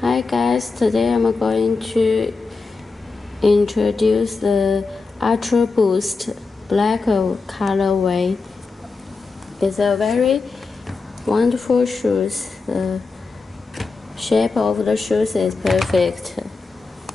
Hi guys, today I'm going to introduce the Ultra Boost black colorway. It's a very wonderful shoes. The shape of the shoes is perfect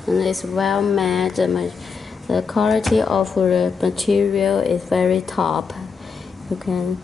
and it's well made. The quality of the material is very top. You can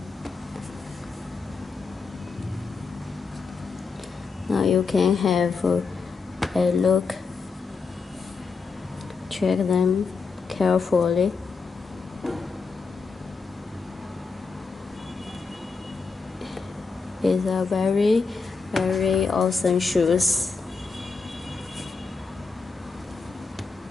now you can have a look. Check them carefully. It's a very very awesome shoes.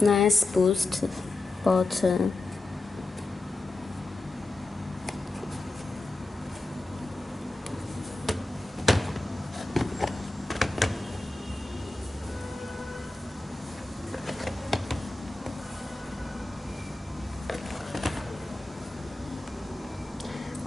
Nice boost button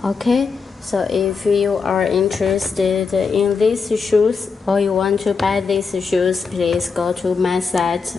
okay so if you are interested in these shoes or you want to buy these shoes please go to my site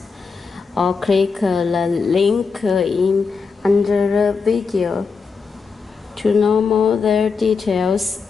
or click the link in under the video. To know more their details.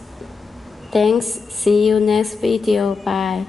Thanks. See you next video. Bye